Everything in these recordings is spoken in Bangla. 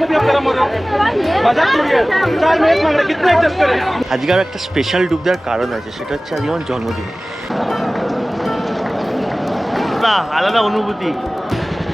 उसमें भी आप गर्म हो रहे हो मजाक थोड़ी है चार में एक मांग रहे कितने एडजस्ट करें আজকে আরও একটা স্পেশাল ডুব দেওয়ার কারণ আছে সেটা হচ্ছে আজকে আমার জন্মদিন না আলাদা অনুভূতি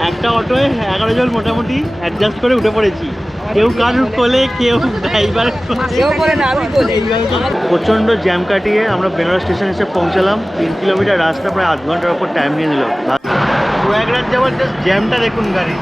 একটা অটোয় এগারো জন মোটামুটি অ্যাডজাস্ট করে উঠে পড়েছি কেউ কারুর কোলে কেউ ড্রাইভার কেউ করে না আমি বলি প্রচণ্ড জ্যাম কাটিয়ে আমরা বেনারস স্টেশন এসে পৌঁছালাম তিন কিলোমিটার রাস্তা প্রায় আধ ঘন্টার ওপর টাইম নিয়ে নিল প্রয়াগরাজ যাওয়ার জাস্ট জ্যামটা দেখুন গাড়ি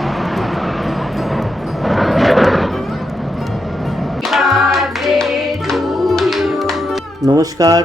নমস্কার,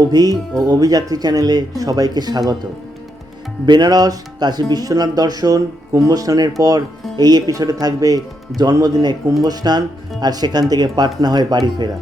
অভি ও অভিযাত্রী চ্যানেলে সবাইকে স্বাগত। বেনারস, কাশী বিশ্বনাথ দর্শন, কুম্ভস্নানের পর এই এপিসোডে থাকবে জন্মদিনে কুম্ভস্নান আর সেখান থেকে পাটনা হয়ে বাড়ি ফেরা।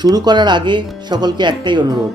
শুরু করার আগে সকলকে একটাই অনুরোধ,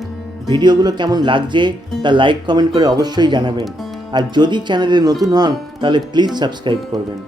ভিডিওগুলো কেমন লাগছে তা লাইক কমেন্ট করে অবশ্যই জানাবেন। আর যদি চ্যানেলে নতুন হন, তাহলে প্লিজ সাবস্ক্রাইব করবেন।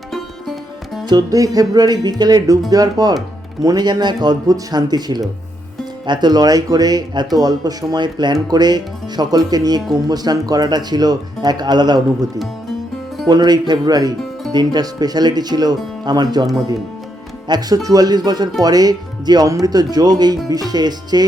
চোদ্দোই ফেব্রুয়ারি বিকেলে ডুব দেওয়ার পর মনে যেন এক অদ্ভুত শান্তি ছিল। এত লড়াই করে, এত অল্প সময়ে প্ল্যান করে সকলকে নিয়ে কুম্ভ স্নান করাটা ছিল এক আলাদা অনুভূতি। পনেরোই ফেব্রুয়ারি, দিনটার স্পেশালিটি ছিল আমার জন্মদিন। একশো চুয়াল্লিশ বছর পরে যে অমৃত যোগ এই বিশ্বে এসছে,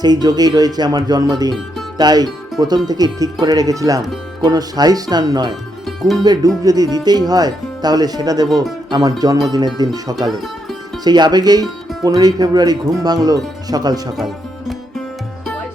সেই যোগেই রয়েছে আমার জন্মদিন। তাই প্রথম থেকেই ঠিক করে রেখেছিলাম, কোনো শাহী স্নান নয়। কুম্ভে ডুব যদি দিতেই হয়, তাহলে সেটা দেব আমার জন্মদিনের দিন সকালে। সেই আবেগেই পনেরোই ফেব্রুয়ারি ঘুম ভাঙলো সকাল সকাল।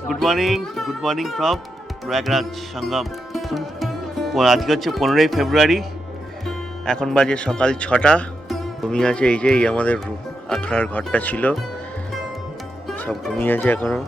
Good morning good morning from Prayagraj Sangam আজকে হচ্ছে পনেরোই ফেব্রুয়ারি, এখন বাজে সকাল ছটা। ঘুমিয়ে আছে এই যে, এই আমাদের রুম আখড়ার ঘরটা ছিল। সব ঘুমিয়ে আছে এখনও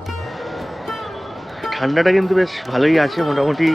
ঠান্ডাটা কিন্তু বেশ ভালোই আছে, মোটামুটি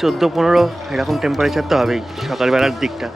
চোদ্দ পনেরো, এরকম টেম্পারেচার তো হবেই। সকালবেলার দিকটা।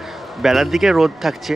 বেলার দিকে রোদ থাকছে।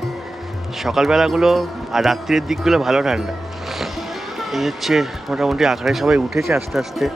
সকালবেলাগুলো আর রাত্রির দিকগুলো ভালো ঠান্ডা। এই হচ্ছে মোটামুটি আখড়ায় সবাই উঠেছে আস্তে আস্তে।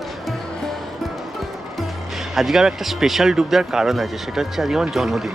আজকে আর একটা স্পেশাল ডুব দেওয়ার কারণ আছে, সেটা হচ্ছে আজকে আমার জন্মদিন।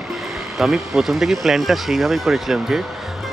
তো আমি প্রথম থেকেই প্ল্যানটা সেইভাবেই করেছিলাম যে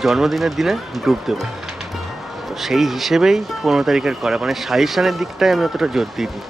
জন্মদিনের দিনে ডুব দেবো। তো সেই হিসেবেই পনেরো তারিখের করা মানে সাজেশানের দিকটায় আমি অতটা জোর দিইনি।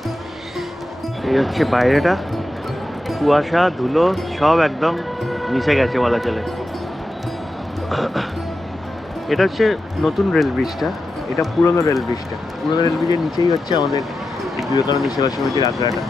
এই হচ্ছে বাইরেটা। কুয়াশা, ধুলো, সব একদম মিশে গেছে বলা চলে। এটা হচ্ছে নতুন রেল ব্রিজটা। এটা পুরনো রেল ব্রিজটা। পুরনো রেল ব্রিজের নিচেই হচ্ছে আমাদের বিবেকানন্দ সেবা সমিতির আখড়াটা।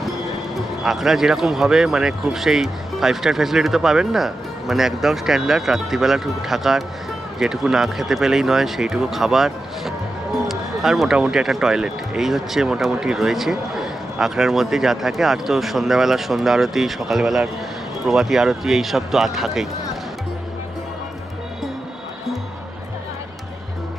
আখড়া যেরকম হবে মানে খুব সেই ফাইভ স্টার ফ্যাসিলিটি তো পাবেন না। মানে একদম স্ট্যান্ডার্ড রাত্রিবেলাটুকু থাকার, যেটুকু না খেতে পেলেই নয়, সেইটুকু খাবার আর মোটামুটি একটা টয়লেট এই হচ্ছে মোটামুটি রয়েছে। আখড়ার মধ্যে যা থাকে, আর তো সন্ধ্যাবেলার সন্ধ্যা আরতি, সকালবেলার প্রভাতী আরতি এই সব তো আর থাকেই।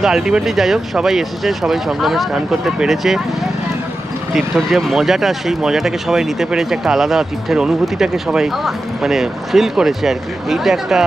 কিন্তু আলটিমেটলি যাই হোক, সবাই এসেছে, সবাই সঙ্গমে স্নান করতে পেরেছে। তীর্থর যে মজাটা, সেই মজাটাকে সবাই নিতে পেরেছে, একটা আলাদা তীর্থের অনুভূতিটাকে সবাই মানে ফিল করেছে আর কি। এইটা একটা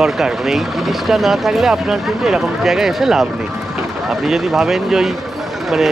দরকার মানে এই জিনিসটা না থাকলে আপনার কিন্তু এরকম জায়গায় এসে লাভ নেই। আপনি যদি ভাবেন যে ওই মানে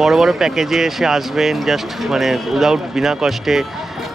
বড় বড় প্যাকেজে এসে আসবেন জাস্ট মানে উইদাউট বিনা কষ্টে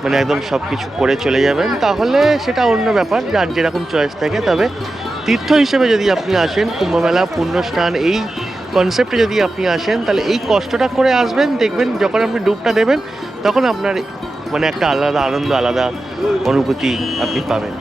মানে একদম সব কিছু করে চলে যাবেন, তাহলে সেটা অন্য ব্যাপার, যার যেরকম চয়েস থাকে, তবে তীর্থ হিসেবে যদি আপনি আসেন কুম্ভমেলা পুণ্যস্নান এই কনসেপ্টে যদি আপনি আসেন তাহলে এই কষ্টটা করে আসবেন দেখবেন যখন আপনি ডুবটা দেবেন তখন আপনার মানে একটা আলাদা আনন্দ আলাদা অনুভূতি আপনি পাবেন।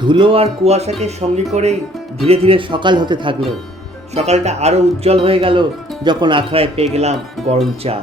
ধুলো আর কুয়াশাকে সঙ্গে করেই ধীরে ধীরে সকাল হতে থাকল। সকালটা আরও উজ্জ্বল হয়ে গেল যখন আখড়ায় পেয়ে গেলাম গরম চা।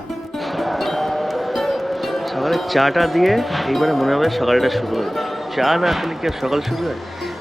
সকালে চাটা দিয়ে এইবারে মনে হবে সকালটা শুরু হয় চা না খেলে কি আর সকাল শুরু হয়?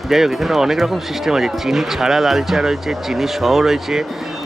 যাই হোক, এখানে অনেক রকম সিস্টেম আছে। চিনি ছাড়া লাল চা রয়েছে, চিনি সহ রয়েছে,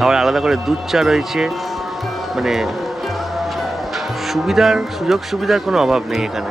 আবার আলাদা করে দুধ চা রয়েছে। মানে সুবিধার, সুযোগ সুবিধার কোনো অভাব নেই এখানে।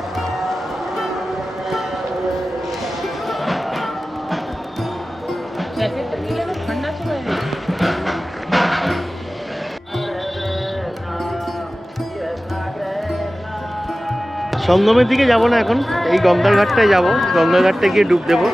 সঙ্গমের দিকে যাব না এখন। এই গঙ্গার ঘাটটায় যাব। গঙ্গার ঘাটটায় গিয়ে ডুব দেবো।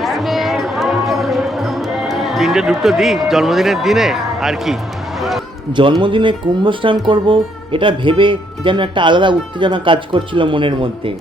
তিনটে ডুব তো দিই। জন্মদিনের দিনে আর কি? জন্মদিনে কুম্ভ স্নান করব। এটা ভেবে যেন একটা আলাদা উত্তেজনা কাজ করছিল মনের মধ্যে।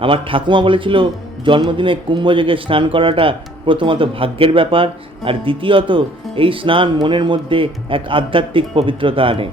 আমার ঠাকুমা বলেছিল, জন্মদিনে কুম্ভযোগে স্নান করাটা প্রথমত ভাগ্যের ব্যাপার, আর দ্বিতীয়ত এই স্নান মনের মধ্যে এক আধ্যাত্মিক পবিত্রতা আনে।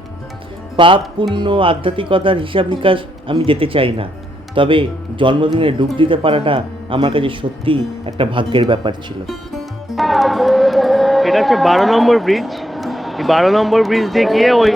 পাপ, পুণ্য, আধ্যাত্মিকতার হিসাব নিকাশ আমি যেতে চাই না। তবে জন্মদিনে ডুব দিতে পারাটা আমার কাছে সত্যি একটা ভাগ্যের ব্যাপার ছিল। এটা হচ্ছে বারো নম্বর ব্রিজ এই বারো নম্বর ব্রিজ দিয়ে গিয়ে ওই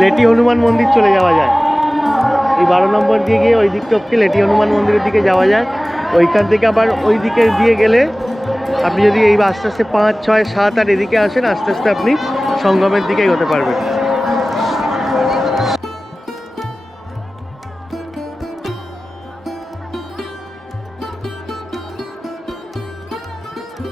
লেটি হনুমান মন্দির চলে যাওয়া যায়। এই বারো নম্বর দিয়ে গিয়ে ওই দিক টপকে লেটি হনুমান মন্দিরের দিকে যাওয়া যায়। ওইখান থেকে আবার ওই দিকে দিয়ে গেলে আপনি যদি এই আস্তে আস্তে পাঁচ, ছয়, সাত আর এদিকে আসেন, আস্তে আস্তে আপনি সঙ্গমের দিকে এগোতে পারবেন।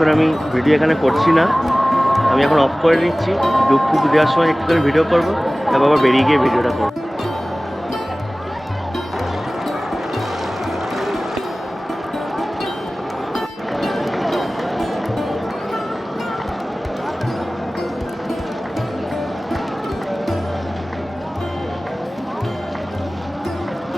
বেশিক্ষণ আমি ভিডিও এখানে করছি না। আমি এখন অফ করে নিচ্ছি। ডুব টুব দেওয়ার সময় একটু করে ভিডিও করব, তারপর আবার বেরিয়ে গিয়ে ভিডিওটা করব।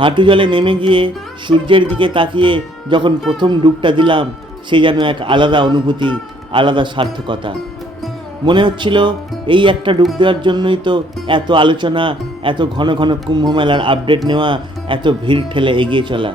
হাঁটু জলে নেমে গিয়ে সূর্যের দিকে তাকিয়ে যখন প্রথম ডুবটা দিলাম, সে যেন এক আলাদা অনুভূতি, আলাদা সার্থকতা। মনে হচ্ছিল এই একটা ডুব দেওয়ার জন্যই তো এত আলোচনা, এত ঘন ঘন কুম্ভ মেলার আপডেট নেওয়া, এত ভিড় ঠেলে এগিয়ে চলা।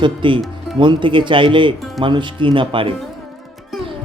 সত্যি, মন থেকে চাইলে মানুষ কি না পারে।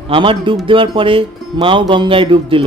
আমার ডুব দেওয়ার পরে মাও গঙ্গায় ডুব দিল।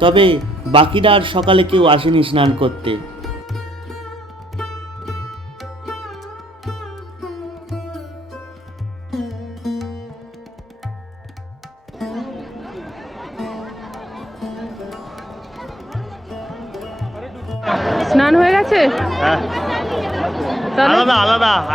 তবে বাকিরা আর সকালে কেউ আসেনি স্নান করতে।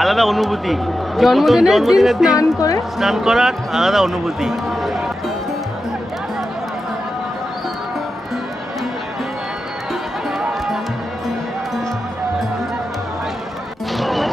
আলাদা অনুভূতি। জন্মদিনের দিন স্নান করে? স্নান করার আলাদা অনুভূতি।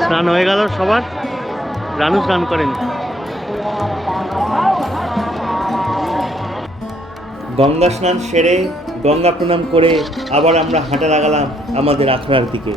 স্নান হয়ে গেল সবার। রানু স্নান করেন। গঙ্গা স্নান সেরে গঙ্গা প্রণাম করে আবার আমরা হাঁটা লাগালাম আমাদের আখড়ার দিকে।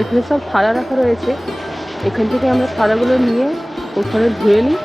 এখানে সব থালা রাখা রয়েছে। এখান থেকে আমরা থালাগুলো নিয়ে ওখানে ধুয়ে নিই।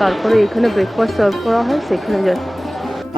তারপরে এখানে ব্রেকফাস্ট সার্ভ করা হয় সেখানে যাই।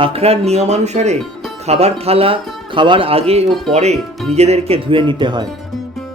আখড়ার নিয়মানুসারে খাবার থালা খাবার আগে ও পরে নিজেদেরকে ধুয়ে নিতে হয়।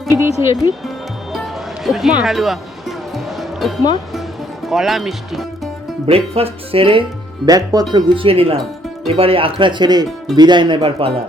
কি দিয়েছে জেঠি? উপমা? হালুয়া। উপমা? কলা মিষ্টি। ব্রেকফাস্ট সেরে ব্যাগপত্র গুছিয়ে নিলাম। এবারে আখড়া ছেড়ে বিদায় নেবার পালা।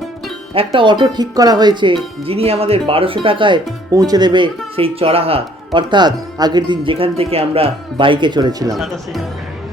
একটা অটো ঠিক করা হয়েছে যিনি আমাদের বারোশো টাকায় পৌঁছে দেবে সেই চড়াহা। অর্থাৎ আগের দিন যেখান থেকে আমরা বাইকে চলেছিলাম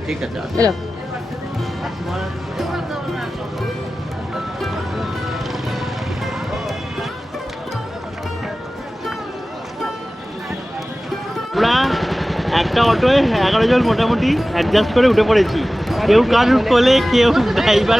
ঠিক আছে আমরা একটা অটোয় এগারো জন মোটামুটি অ্যাডজাস্ট করে উঠে পড়েছি। কেউ কারুর কোলে কেউ ড্রাইভার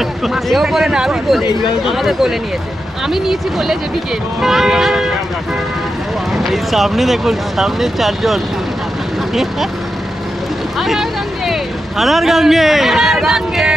কেউ না আমি আমাদের নিয়েছে। আমি নিয়েছি বলে জেঠিকে এই সামনে দেখুন সামনে চারজন। হারার গঙ্গে গঙ্গে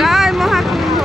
জয় মহাকুম্ভ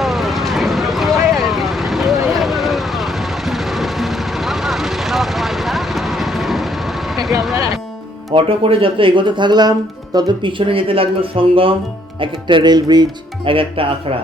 অটো করে যত এগোতে থাকলাম তত পিছনে যেতে লাগল সঙ্গম এক একটা রেল ব্রিজ এক একটা আখড়া।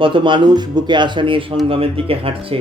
কত মানুষ বুকে আশা নিয়ে সঙ্গমের দিকে হাঁটছে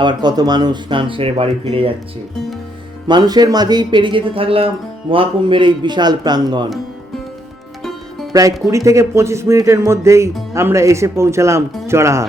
আবার কত মানুষ স্নান সেরে বাড়ি ফিরে যাচ্ছে। মানুষের মাঝেই পেরিয়ে যেতে থাকলাম মহাকুম্ভের এই বিশাল প্রাঙ্গণ। প্রায় কুড়ি থেকে পঁচিশ মিনিটের মধ্যেই আমরা এসে পৌঁছালাম চড়াহা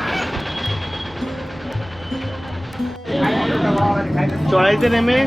চড়াইতে নেমে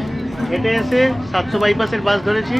হেঁটে এসে সাতশো বাইপাসের বাস ধরেছি।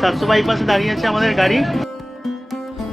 সাতশো বাইপাসে দাঁড়িয়ে আছে আমাদের গাড়ি।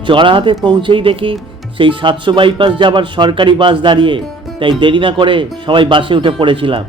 চড়াহাতে পৌঁছেই দেখি সেই সাতশো বাইপাস যাবার সরকারি বাস দাঁড়িয়ে, তাই দেরি না করে সবাই বাসে উঠে পড়েছিলাম।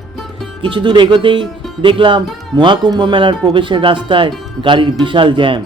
কিছু দূর এগোতেই দেখলাম মহাকুম্ভ মেলার প্রবেশের রাস্তায় গাড়ির বিশাল জ্যাম।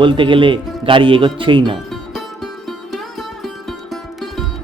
বলতে গেলে গাড়ি এগোচ্ছেই না।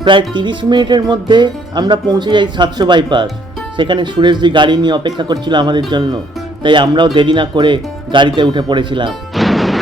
প্রায় তিরিশ মিনিটের মধ্যে আমরা পৌঁছে যাই সাতশো বাইপাস। সেখানে সুরেশজি গাড়ি নিয়ে অপেক্ষা করছিল আমাদের জন্য। তাই আমরাও দেরি না করে গাড়িতে উঠে পড়েছিলাম।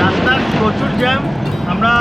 রাস্তার প্রচুর জ্যাম আমরা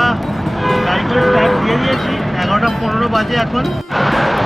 গাড়ি করে ট্র্যাক দিয়ে দিয়েছি এগারোটা পনেরো বাজে এখন।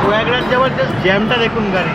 প্রয়াগরাজ যাওয়ার জাস্ট জ্যামটা দেখুন গাড়ি।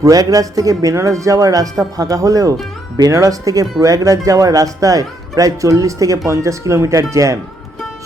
প্রয়াগরাজ থেকে বেনারস যাওয়ার রাস্তা ফাঁকা হলেও বেনারস থেকে প্রয়াগরাজ যাওয়ার রাস্তায় প্রায় চল্লিশ থেকে পঞ্চাশ কিলোমিটার জ্যাম।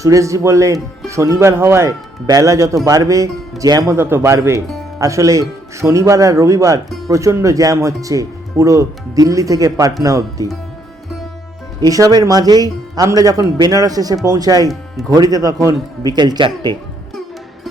সুরেশজি বললেন, শনিবার হওয়ায় বেলা যত বাড়বে, জ্যামও তত বাড়বে। আসলে শনিবার আর রবিবার প্রচণ্ড জ্যাম হচ্ছে পুরো দিল্লি থেকে পাটনা অবধি। এসবের মাঝেই আমরা যখন বেনারস এসে পৌঁছাই, ঘড়িতে তখন বিকেল চারটে।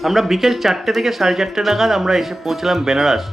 আমরা বিকেল চারটে থেকে সাড়ে চারটে নাগাদ আমরা এসে পৌঁছলাম বেনারস।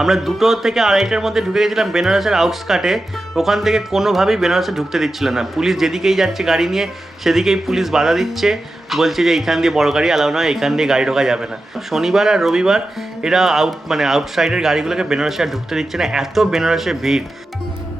আমরা দুটো থেকে আড়াইটার মধ্যে ঢুকে গেছিলাম বেনারসের আউটস্কাটে। ওখান থেকে কোনোভাবেই বেনারসে ঢুকতে দিচ্ছিল না। পুলিশ যেদিকেই যাচ্ছে গাড়ি নিয়ে, সেদিকেই পুলিশ বাধা দিচ্ছে। বলছে যে, এইখান দিয়ে বড় গাড়ি অ্যালাউ নয় এখান দিয়ে গাড়ি ঢোকা যাবে না। শনিবার আর রবিবার এরা আউট মানে আউটসাইডের গাড়িগুলোকে বেনারসে আর ঢুকতে দিচ্ছে না। এত বেনারসে ভিড়।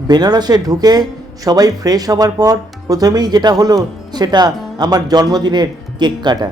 বেনারসে ঢুকে সবাই ফ্রেশ হবার পর প্রথমেই যেটা হলো, সেটা আমার জন্মদিনের কেক কাটা।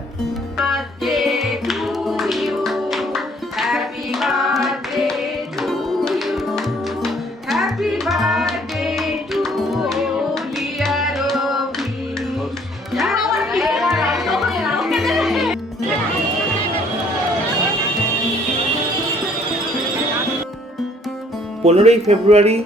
পনেরোই ফেব্রুয়ারি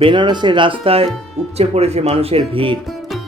বেনারসের রাস্তায় উপচে পড়েছে মানুষের ভিড়।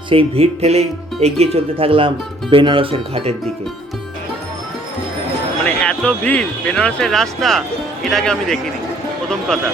সেই ভিড় ঠেলেই এগিয়ে চলতে থাকলাম বেনারসের ঘাটের দিকে। মানে এত ভিড় বেনারসের রাস্তা এর আগে আমি দেখিনি। প্রথম কথা।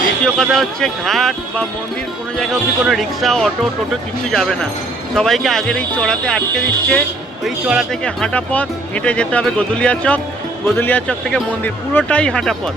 দ্বিতীয় কথা হচ্ছে ঘাট বা মন্দির কোনো জায়গায় অবধি কোনো রিক্সা, অটো, টোটো কিছু যাবে না। সবাইকে আগের এই চড়াতে আটকে দিচ্ছে। ওই চড়া থেকে হাঁটা পথ, হেঁটে যেতে হবে গদুলিয়া চক। গদুলিয়া চক থেকে মন্দির, পুরোটাই হাঁটা পথ।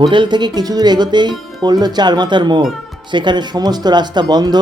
হোটেল থেকে কিছু দূর এগোতেই পড়ল চার মাথার মোড়। সেখানে সমস্ত রাস্তা বন্ধ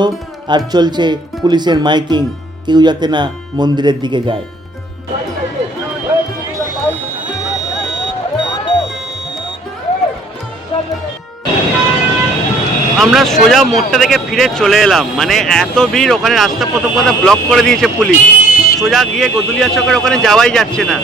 আর চলছে পুলিশের মাইকিং। কেউ যাতে না মন্দিরের দিকে যায়। আমরা সোজা মোড়টা থেকে ফিরে চলে এলাম। মানে এত ভিড়, ওখানে রাস্তা প্রথম কথা ব্লক করে দিয়েছে পুলিশ। সোজা গিয়ে গদুলিয়া চকের ওখানে যাওয়াই যাচ্ছে না।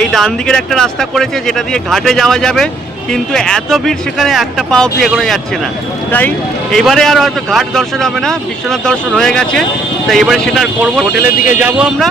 এই ডান দিকের একটা রাস্তা করেছে, যেটা দিয়ে ঘাটে যাওয়া যাবে। কিন্তু এত ভিড় সেখানে একটা পা অব্দি এগোনো যাচ্ছে না। তাই এবারে আর হয়তো ঘাট দর্শন হবে না, বিশ্বনাথ দর্শন হয়ে গেছে। তাই এবারে সেটা আর করব হোটেলের দিকে যাব আমরা।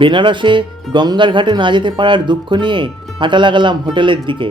বেনারসে গঙ্গার ঘাটে না যেতে পারার দুঃখ নিয়ে হাঁটা লাগালাম হোটেলের দিকে।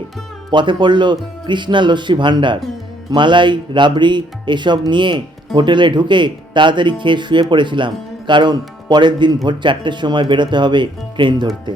পথে পড়ল কৃষ্ণা লস্যি ভাণ্ডার। মালাই, রাবড়ি এসব নিয়ে হোটেলে ঢুকে তাড়াতাড়ি খেয়ে শুয়ে পড়েছিলাম। কারণ পরের দিন ভোর চারটের সময় বেরোতে হবে ট্রেন ধরতে।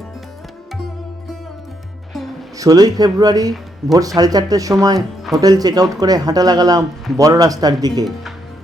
ষোলোই ফেব্রুয়ারি ভোর সাড়ে চারটের সময় হোটেল চেক আউট করে হাঁটা লাগালাম বড় রাস্তার দিকে।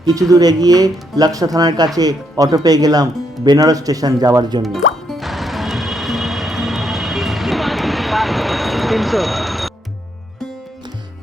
কিছু দূর এগিয়ে লাক্সা থানার কাছে অটো পেয়ে গেলাম বেনারস স্টেশন যাওয়ার জন্য।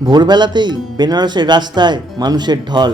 ভোরবেলাতেই বেনারসের রাস্তায় মানুষের ঢল।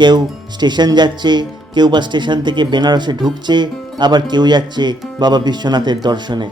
কেউ স্টেশন যাচ্ছে, কেউ বা স্টেশন থেকে বেনারসে ঢুকছে, আবার কেউ যাচ্ছে বাবা বিশ্বনাথের দর্শনে।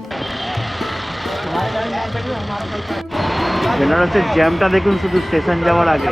বেনারসের জ্যামটা দেখুন শুধু স্টেশন যাওয়ার আগে।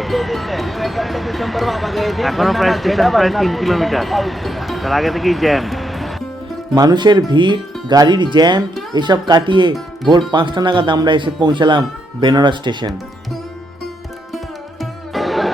এখনও প্রায় স্টেশন প্রায় তিন কিলোমিটার তার আগে থেকেই জ্যাম মানুষের ভিড় গাড়ির জ্যাম এসব কাটিয়ে ভোর পাঁচটা নাগাদ আমরা এসে পৌঁছালাম বেনারস স্টেশন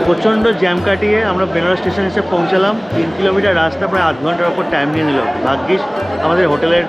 প্রচণ্ড জ্যাম কাটিয়ে আমরা বেনারস স্টেশন এসে পৌঁছালাম। তিন কিলোমিটার রাস্তা প্রায় আধ ঘণ্টার ওপর টাইম নিয়ে নিল। ভাগ্যিস আমাদের হোটেলের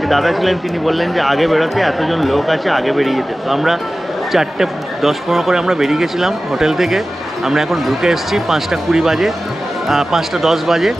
যে দাদা ছিলেন তিনি বললেন যে আগে বেরোতে এতজন লোক আছে আগে বেরিয়ে যেতে। তো আমরা চারটে, দশ পনেরো করে আমরা বেরিয়ে গেছিলাম হোটেল থেকে। আমরা এখন ঢুকে এসেছি পাঁচটা কুড়ি বাজে পাঁচটা দশ বাজে।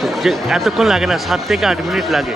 তো যে এতক্ষণ লাগে না, সাত থেকে আট মিনিট লাগে।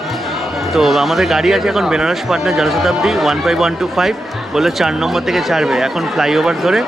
তো আমাদের গাড়ি আছে এখন Benaras Patna Janshatabdi one five one two five. বলে চার নম্বর থেকে ছাড়বে। এখন ফ্লাইওভার ধরে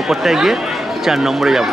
ওপরটায় গিয়ে চার নম্বরে যাব।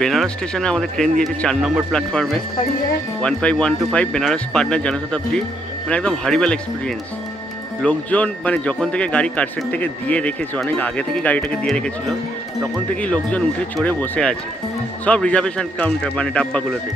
বেনারস স্টেশনে আমাদের ট্রেন দিয়েছে চার নম্বর প্ল্যাটফর্মে one five one two five Benaras Patna Janshatabdi মানে একদম হারিবেল এক্সপিরিয়েন্স লোকজন মানে যখন থেকে গাড়ি কারসেট থেকে দিয়ে রেখেছে, অনেক আগে থেকে গাড়িটাকে দিয়ে রেখেছিল, তখন থেকেই লোকজন উঠে চড়ে বসে আছে। সব রিজার্ভেশন কাউন্টার মানে ডাব্বাগুলোতে।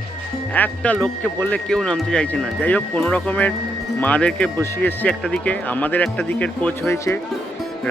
একটা লোককে বললে কেউ নামতে চাইছে না। যাই হোক, কোনো রকমের মাদেরকে বসিয়ে এসছি একটা দিকে, আমাদের একটা দিকের কোচ হয়েছে।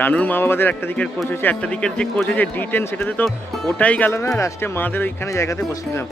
রানুর মা বাবাদের একটা দিকের কোচ হয়েছে, একটা দিকের যে কোচ হয়েছে ডি টেন সেটাতে তো ওটাই গেল না লাস্টে মাদের ওইখানে জায়গাতে বসেছিলাম।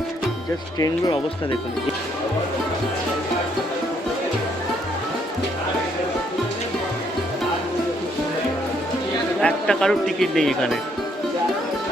জাস্ট ট্রেনগুলোর অবস্থা দেখুন। একটা কারোর টিকিট নেই এখানে।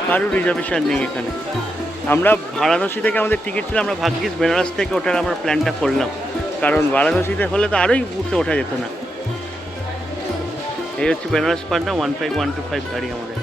কারোর রিজার্ভেশন নেই এখানে। আমরা বারাণসী থেকে আমাদের টিকিট ছিল, আমরা ভাগ্যিস বেনারস থেকে ওঠার আমরা প্ল্যানটা করলাম। কারণ বারাণসীতে হলে তো আরোই উঠতে ওঠা যেত না। এই হচ্ছে বেনারস পান্ডা one five one two five গাড়ি আমাদের।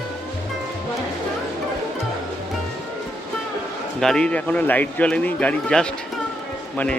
গাড়ির এখনও লাইট জ্বলেনি, গাড়ি জাস্ট মানে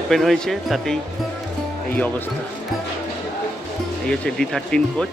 ওপেন হয়েছে, তাতেই এই অবস্থা। এই হচ্ছে ডি থার্টিন কোচ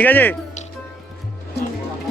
ঠিক আছে?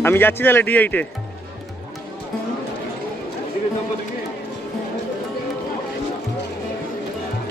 আমি যাচ্ছি তাহলে ডি এইটে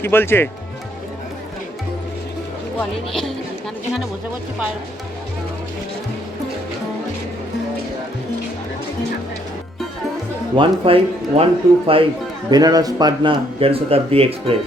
কি বলছে? One five one two five Benaras Patna Janshatabdi express.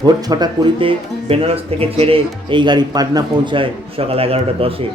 ভোর ছটা কুড়িতে বেনারস থেকে ছেড়ে এই গাড়ি পাটনা পৌঁছায় সকাল এগারোটা দশে।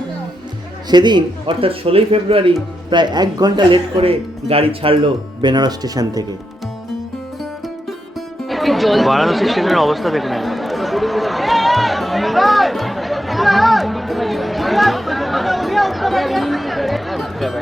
সেদিন অর্থাৎ ষোলোই ফেব্রুয়ারি প্রায় এক ঘণ্টা লেট করে গাড়ি ছাড়লো বেনারস স্টেশন থেকে। বারাণসী স্টেশনের অবস্থা দেখুন।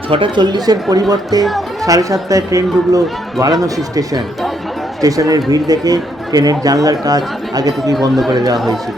ছটা চল্লিশের পরিবর্তে সাড়ে সাতটায় ট্রেন ঢুকলো বারাণসী স্টেশন। স্টেশনের ভিড় দেখে ট্রেনের জানলার কাজ আগে থেকেই বন্ধ করে দেওয়া হয়েছিল।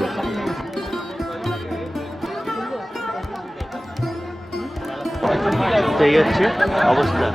এই হচ্ছে অবস্থা।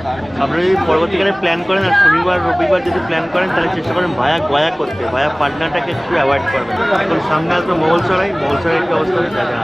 আপনারা যদি পরবর্তীকালে প্ল্যান করেন আর শনিবার, রবিবার যদি প্ল্যান করেন, তাহলে চেষ্টা করেন ভায়া গয়া করতে। ভায়া পাটনাটাকে একটু অ্যাভয়েড করবেন। এখন সামনে আসবে মোগলসরাই মোগলসরাই কি অবস্থা দেখা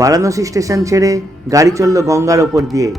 বারাণসী স্টেশন ছেড়ে গাড়ি চলল গঙ্গার ওপর দিয়ে।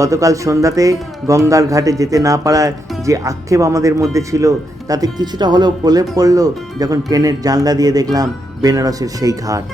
গতকাল সন্ধ্যাতে গঙ্গার ঘাটে যেতে না পারার যে আক্ষেপ আমাদের মধ্যে ছিল, তাতে কিছুটা হলেও প্রলেপ পড়ল যখন ট্রেনের জানলা দিয়ে দেখলাম বেনারসের সেই ঘাট।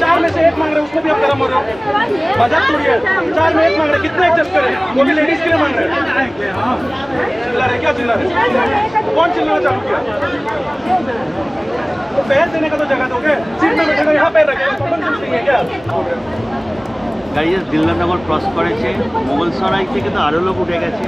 चार में से एक मांग रहे हैं, उसको भी आप गरम हो रहे हो बजट तोड़िए चार में एक मांग रहे हैं, कितने एडजस्ट करें वो भी लेडीज के लिए मांग रहे हैं चिल्ला रहे क्या चिल्ला रहे कौन चिल्लाना चालू किया तो पैर देने का तो जगह दोगे सीट में बैठे यहाँ पैर रखे कौन नहीं है क्या গাড়ি জাস্ট দিলদারনগর ক্রস করেছে মোগলসরাই থেকে তো আরও লোক উঠে গেছে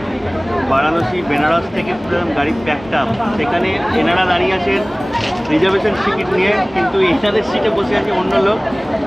বারাণসী, বেনারস থেকে গাড়ি প্যাকড আপ সেখানে এনারা দাঁড়িয়ে আছেন রিজার্ভেশন টিকিট নিয়ে, কিন্তু এনাদের সিটে বসে আছে অন্য লোক।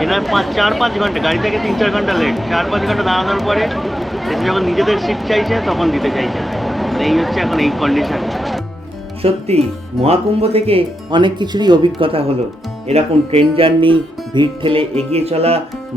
এনার পাঁচ, চার, পাঁচ ঘণ্টা, গাড়ি থেকে তিন, চার ঘণ্টা লেট চার, পাঁচ ঘণ্টা দাঁড়ানোর পরে এসে যখন নিজেদের সিট চাইছে, তখন দিতে চাইছে। মানে এই হচ্ছে এখন এই কন্ডিশন সত্যি, মহাকুম্ভ থেকে অনেক কিছুরই অভিজ্ঞতা হলো। এরকম ট্রেন জার্নি ভিড় ঠেলে এগিয়ে চলা,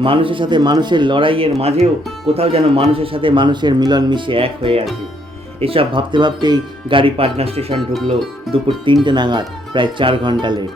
মানুষের সাথে মানুষের লড়াইয়ের মাঝেও কোথাও যেন মানুষের সাথে মানুষের মিলন মিশে এক হয়ে আছে। এসব ভাবতে ভাবতেই গাড়ি পাটনা স্টেশন ঢুকলো দুপুর তিনটে নাগাদ প্রায় চার ঘণ্টা লেট।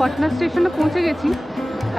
পাটনা স্টেশনে পৌঁছে গেছি।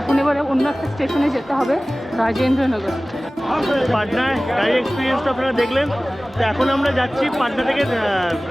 এখন এবারে অন্য একটা স্টেশনে যেতে হবে রাজেন্দ্রনগর। পাটনায় গাড়ি এক্সপিরিয়েন্সটা আপনারা দেখলেন। তো এখন আমরা যাচ্ছি পাটনা থেকে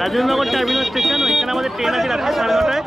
রাজেন্দ্রনগর টার্মিনাল স্টেশন ওইখানে আমাদের ট্রেন আছে রাত্রি সাড়ে নটায়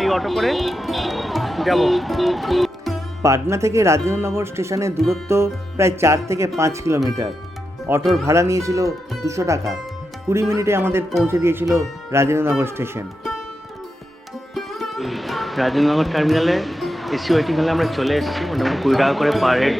এই অটো করে। যাব। পাটনা থেকে রাজেন্দ্রনগর স্টেশনের দূরত্ব প্রায় চার থেকে পাঁচ কিলোমিটার। অটোর ভাড়া নিয়েছিল দুশো টাকা। কুড়ি মিনিটে আমাদের পৌঁছে দিয়েছিল রাজেন্দ্রনগর স্টেশন। রাজেন্দ্রনগর টার্মিনালে এসি ওয়েটিং হলে আমরা চলে এসেছি মোটামুটি কুড়ি টাকা করে পার হেড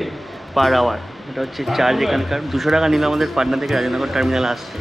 পার আওয়ার এটা হচ্ছে চার্জ এখানকার। দুশো টাকা নিল আমাদের পাটনা থেকে রাজনগর টার্মিনাল আসছে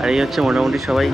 আর এই হচ্ছে মোটামুটি সবাই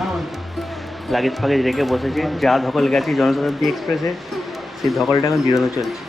লাগেজ ফাগেজ রেখে বসেছে। যা ধকল গেছি জনশতাব্দী এক্সপ্রেসে সেই ধকলটা এখন জিরোনো চলছে।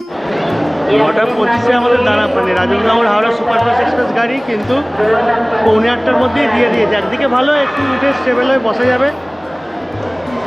নটা পঁচিশে আমাদের দাঁড়া মানে রাজনগর হাওড়া সুপারফাস্ট এক্সপ্রেস গাড়ি কিন্তু পৌনে আটটার মধ্যেই দিয়ে দিয়েছে। একদিকে ভালো একটু উঠে স্টেবেল হয়ে বসা যাবে।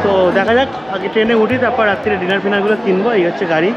তো দেখা যাক আগে ট্রেনে উঠি তারপর রাত্রিরে ডিনার ফিনারগুলো কিনবো এই হচ্ছে গাড়ি।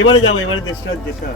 এবারে যাব এবারে দেশটা দেশটা।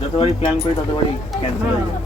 যতবারই প্ল্যান করি ততবারই ক্যান্সেল হয়ে যায়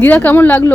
দিদা কেমন লাগল?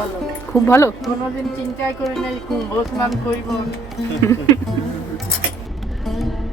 ভালো। খুব ভালো? কোনোদিন চিন্তাই করি নাই কুম্ভ স্নান করব।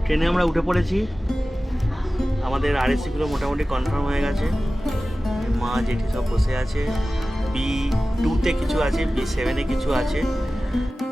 ট্রেনে আমরা উঠে পড়েছি। আমাদের আরএসিগুলো মোটামুটি কনফার্ম হয়ে গেছে। মা জেঠি সব বসে আছে। বি টুতে কিছু আছে বি সেভেনে কিছু আছে।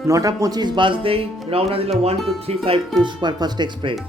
নটা পঁচিশ বাজতেই রওনা দিল one two three five two superfast express.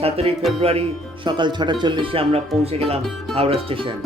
সতেরোই ফেব্রুয়ারি সকাল ছটা চল্লিশে আমরা পৌঁছে গেলাম হাওড়া স্টেশন।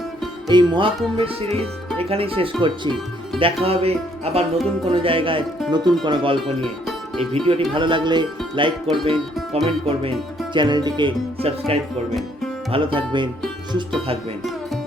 এই মহাকুম্ভের সিরিজ এখানেই শেষ করছি। দেখা হবে আবার নতুন কোনো জায়গায় নতুন কোনো গল্প নিয়ে। এই ভিডিওটি ভালো লাগলে লাইক করবেন, কমেন্ট করবেন, চ্যানেলটিকে সাবস্ক্রাইব করবেন। ভালো থাকবেন, সুস্থ থাকবেন।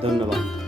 ধন্যবাদ।